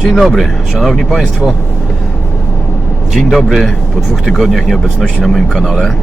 Dzień dobry, szanowni państwo. Dzień dobry po dwóch tygodniach nieobecności na moim kanale.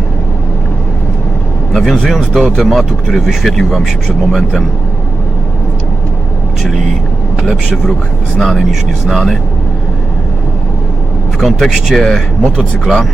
Nawiązując do tematu, który wyświetlił wam się przed momentem, czyli lepszy wróg znany niż nieznany. W kontekście motocykla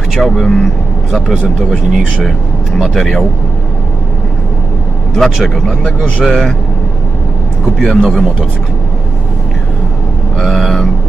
chciałbym zaprezentować niniejszy materiał. Dlaczego? Dlatego, że kupiłem nowy motocykl.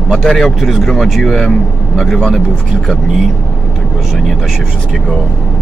Materiał, który zgromadziłem, nagrywany był w kilka dni, dlatego że nie da się wszystkiego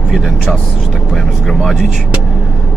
w jeden czas, że tak powiem, zgromadzić.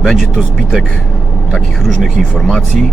Będzie to zbitek takich różnych informacji.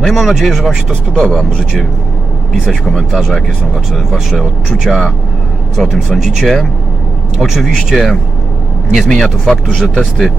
No i mam nadzieję, że Wam się to spodoba. Możecie pisać w komentarzach, jakie są Wasze, wasze odczucia, co o tym sądzicie. Oczywiście nie zmienia to faktu, że testy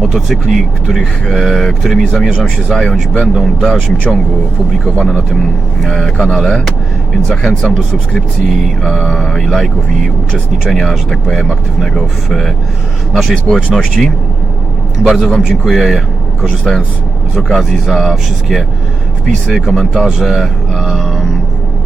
motocykli, których, e, którymi zamierzam się zająć, będą w dalszym ciągu publikowane na tym e, kanale, więc zachęcam do subskrypcji e, i lajków i uczestniczenia, że tak powiem, aktywnego w naszej społeczności. Bardzo Wam dziękuję, korzystając z okazji, za wszystkie wpisy, komentarze,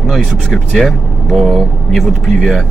no i subskrypcje, bo niewątpliwie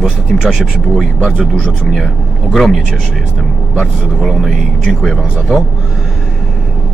w ostatnim czasie przybyło ich bardzo dużo, co mnie ogromnie cieszy. Jestem bardzo zadowolony i dziękuję Wam za to.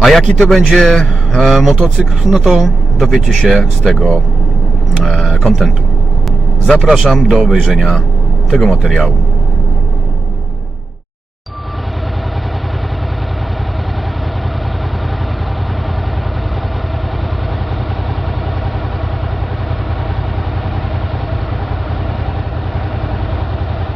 A jaki to będzie e, motocykl, no to dowiecie się z tego e, kontentu. Zapraszam do obejrzenia tego materiału.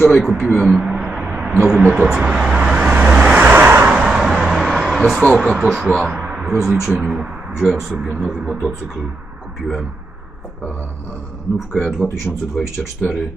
Wczoraj kupiłem nowy motocykl. SV poszła w rozliczeniu. Wziąłem sobie nowy motocykl. Kupiłem nówkę 2024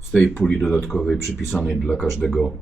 z tej puli dodatkowej przypisanej dla każdego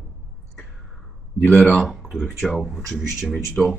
dealera, który chciał oczywiście mieć to.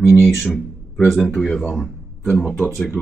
Niniejszym prezentuję Wam ten motocykl.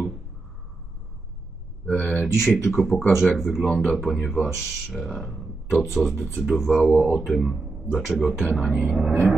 E, Dzisiaj tylko pokażę, jak wygląda, ponieważ e, to, co zdecydowało o tym, dlaczego ten, a nie inny,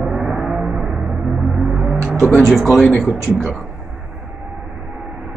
to będzie w kolejnych odcinkach.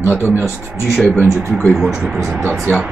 Natomiast dzisiaj będzie tylko i wyłącznie prezentacja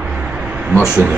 maszyny.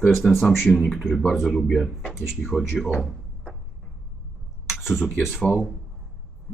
To jest ten sam silnik, który bardzo lubię, jeśli chodzi o Suzuki SV.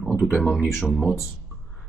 On tutaj ma mniejszą moc.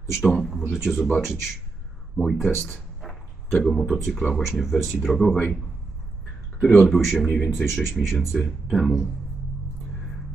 Zresztą możecie zobaczyć mój test tego motocykla właśnie w wersji drogowej, który odbył się mniej więcej 6 miesięcy temu.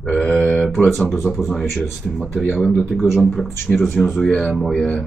E, polecam do zapoznania się z tym materiałem, dlatego że on praktycznie rozwiązuje moje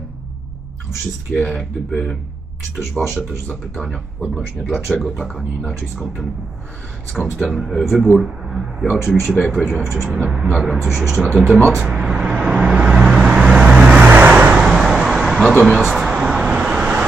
wszystkie, gdyby, czy też Wasze też zapytania odnośnie dlaczego tak, a nie inaczej, skąd ten, skąd ten e, wybór. Ja oczywiście, tak jak powiedziałem wcześniej, na, nagram coś jeszcze na ten temat. Natomiast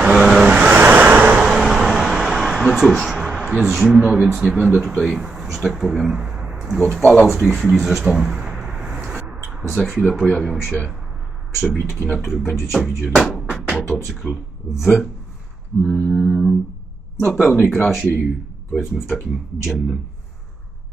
e, no cóż, jest zimno, więc nie będę tutaj, że tak powiem, go odpalał w tej chwili. Zresztą za chwilę pojawią się przebitki, na których będziecie widzieli motocykl w mm, no, pełnej krasie i powiedzmy w takim dziennym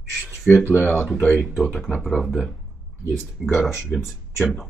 świetle, a tutaj to tak naprawdę jest garaż, więc ciemno.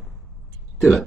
Tyle.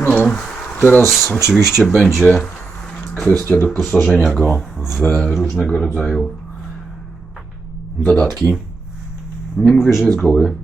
No, teraz oczywiście będzie kwestia doposażenia go w różnego rodzaju dodatki. Nie mówię, że jest goły,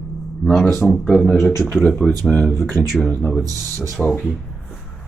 no ale są pewne rzeczy, które powiedzmy wykręciłem nawet z SV-ki.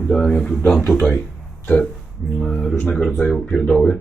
Ją tu, dam tutaj te mm, różnego rodzaju pierdoły.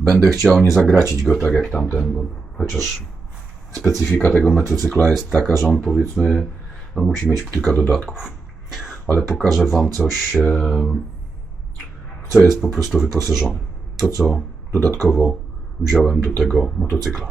Będę chciał nie zagracić go tak jak tamten, bo chociaż specyfika tego motocykla jest taka, że on powiedzmy no, musi mieć kilka dodatków. Ale pokażę Wam coś, co jest po prostu wyposażone. To, co dodatkowo wziąłem do tego motocykla.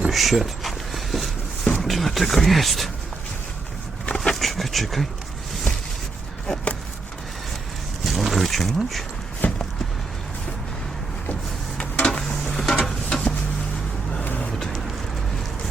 Oh shit. Tyle tego jest. Czekaj, czekaj. Mogę wyciągnąć?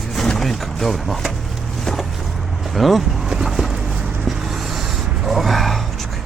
Jedną ręką. Dobra, mam. No? O, czekaj.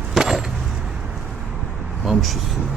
Mam przysług.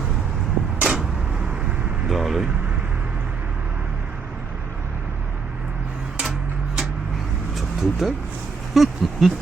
Dalej. Co tutaj?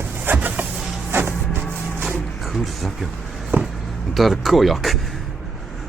Kur, zapiął. Darkojak.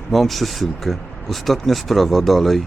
Mam przesyłkę. Ostatnia sprawa dalej.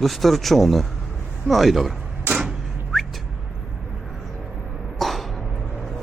Dostarczone. No i dobra.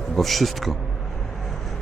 Chyba wszystko.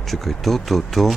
Czekaj, to, to, to.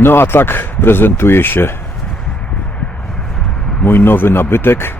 No a tak prezentuje się mój nowy nabytek.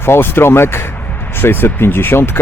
Faustromek 650.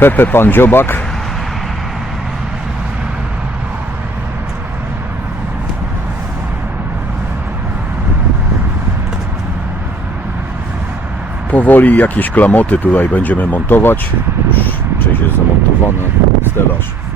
Pepe Pan Dziobak. Powoli jakieś klamoty tutaj będziemy montować. Część jest zamontowana. Stelaż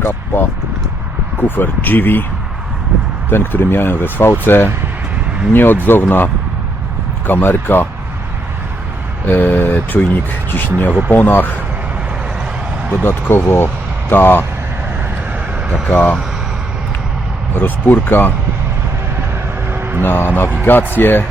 kappa, kufer GV, ten, który miałem w SVC, nieodzowna kamerka, e, czujnik ciśnienia w oponach, dodatkowo ta taka rozpórka na nawigację.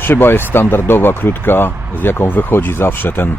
Szyba jest standardowa, krótka, z jaką wychodzi zawsze ten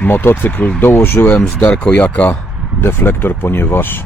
motocykl. Dołożyłem z Darkojaka deflektor, ponieważ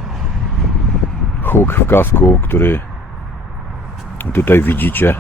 huk w kasku, który tutaj widzicie,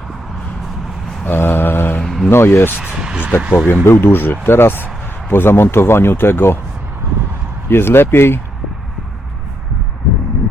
e, no jest, że tak powiem, był duży. Teraz po zamontowaniu tego jest lepiej.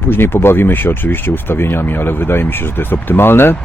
Później pobawimy się oczywiście ustawieniami, ale wydaje mi się, że to jest optymalne.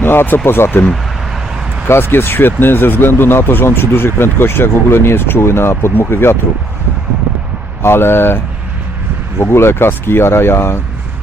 No a co poza tym? Kask jest świetny ze względu na to, że on przy dużych prędkościach w ogóle nie jest czuły na podmuchy wiatru ale w ogóle kaski Araja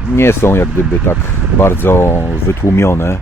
nie są jak gdyby tak bardzo wytłumione.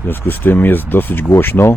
W związku z tym jest dosyć głośno,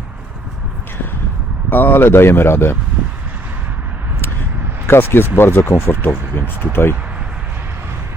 ale dajemy radę. Kask jest bardzo komfortowy, więc tutaj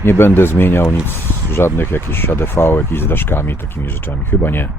nie będę zmieniał nic, żadnych jakichś ADV, jakichś z daszkami, takimi rzeczami. Chyba nie.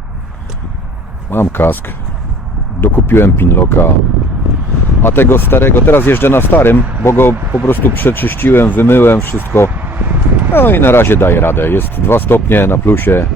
Mam kask. Dokupiłem pinlocka a tego starego, teraz jeżdżę na starym, bo go po prostu przeczyściłem, wymyłem wszystko. No i na razie daje radę. Jest 2 stopnie na plusie,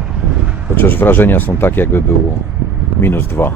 chociaż wrażenia są takie, jakby było minus 2.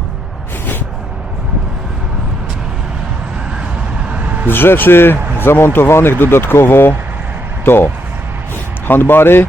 Z rzeczy zamontowanych dodatkowo to handbary,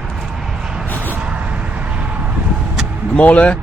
gmole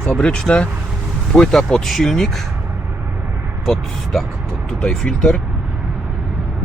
fabryczne, płyta pod silnik, pod, tak, pod tutaj filtr,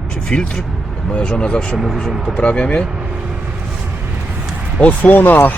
czy filtr, moja żona zawsze mówi, że poprawiam je. Osłona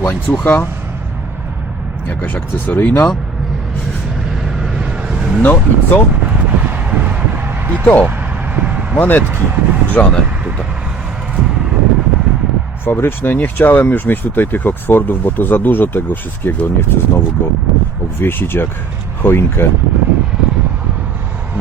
łańcucha, jakaś akcesoryjna. No i co? I to, manetki grzane tutaj. fabryczne. Nie chciałem już mieć tutaj tych Oxfordów, bo to za dużo tego wszystkiego. Nie chcę znowu go obwiesić jak choinkę.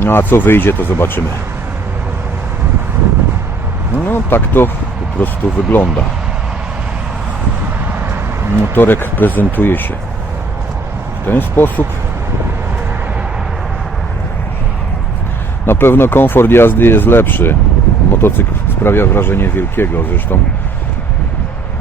No a co wyjdzie, to zobaczymy. No tak to po prostu wygląda. Motorek prezentuje się w ten sposób. Na pewno komfort jazdy jest lepszy. Motocykl sprawia wrażenie wielkiego. Zresztą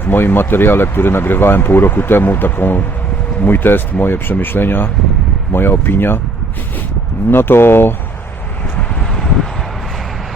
w moim materiale, który nagrywałem pół roku temu, taką mój test, moje przemyślenia, moja opinia, no to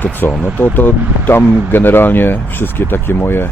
to co? No to, to tam generalnie wszystkie takie moje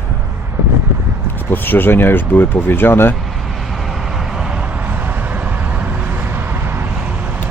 spostrzeżenia już były powiedziane.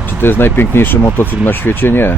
Czy to jest najpiękniejszy motocykl na świecie? Nie.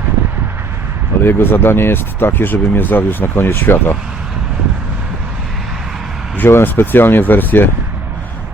Ale jego zadanie jest takie, żeby mnie zawiózł na koniec świata. Wziąłem specjalnie wersję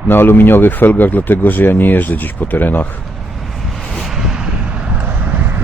na aluminiowych felgach, dlatego że ja nie jeżdżę dziś po terenach.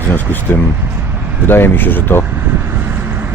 W związku z tym wydaje mi się, że to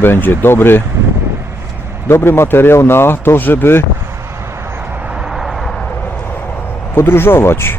będzie dobry dobry materiał na to, żeby podróżować,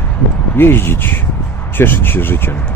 jeździć, cieszyć się życiem.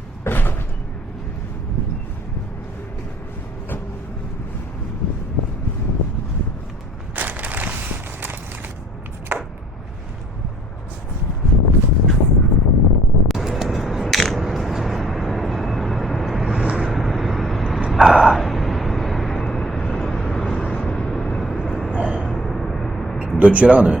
Docieramy.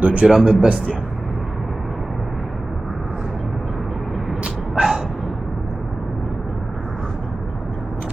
Docieramy bestie.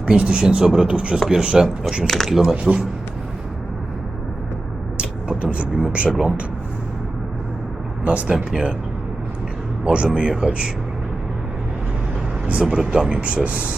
Pięć tysięcy obrotów przez pierwsze 800 km. Potem zrobimy przegląd. Następnie możemy jechać z obrotami przez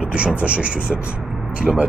do 1600 km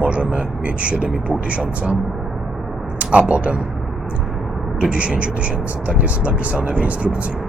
możemy mieć 7,5 tysiąca, a potem do 10 tysięcy. Tak jest napisane w instrukcji.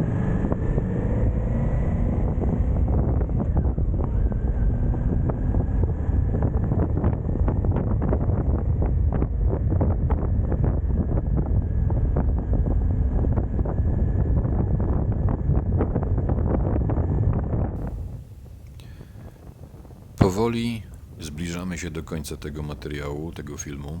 Powoli zbliżamy się do końca tego materiału, tego filmu.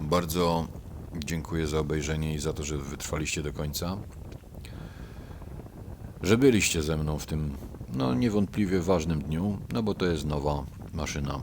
Bardzo dziękuję za obejrzenie i za to, że wytrwaliście do końca. że byliście ze mną w tym, no niewątpliwie ważnym dniu, no bo to jest nowa maszyna.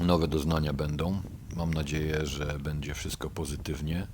Nowe doznania będą. Mam nadzieję, że będzie wszystko pozytywnie.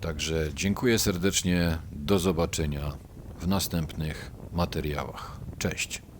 Także dziękuję serdecznie. Do zobaczenia w następnych materiałach. Cześć.